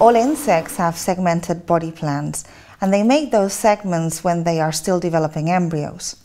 All insects have segmented body plans, and they make those segments when they are still developing embryos.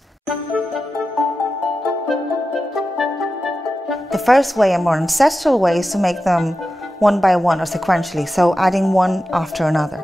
The first way, a more ancestral way, is to make them one by one or sequentially, so adding one after another.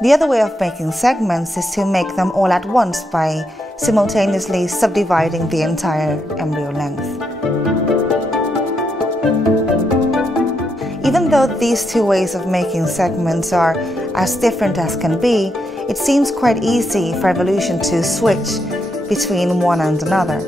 The other way of making segments is to make them all at once by simultaneously subdividing the entire embryo length. Even though these two ways of making segments are as different as can be, it seems quite easy for evolution to switch between one and another.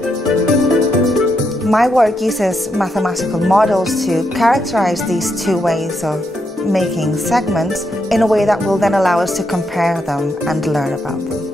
My work uses mathematical models to characterize these two ways of making segments in a way that will then allow us to compare them and learn about them.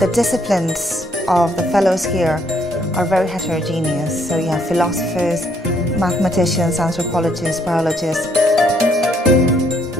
The disciplines of the fellows here are very heterogeneous. So you have philosophers, mathematicians, anthropologists, biologists.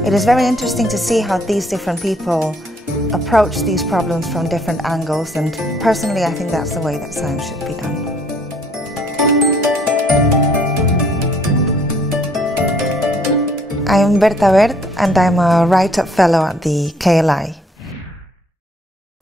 It is very interesting to see how these different people approach these problems from different angles and personally I think that's the way that science should be done. I'm Berta Verd and I'm a write-up fellow at the KLI.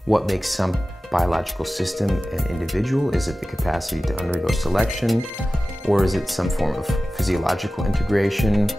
What makes some biological system an individual? Is it the capacity to undergo selection or is it some form of physiological integration?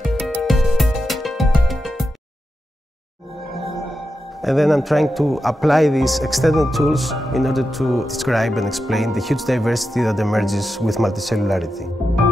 And then I'm trying to apply these extended tools in order to describe and explain the huge diversity that emerges with multicellularity.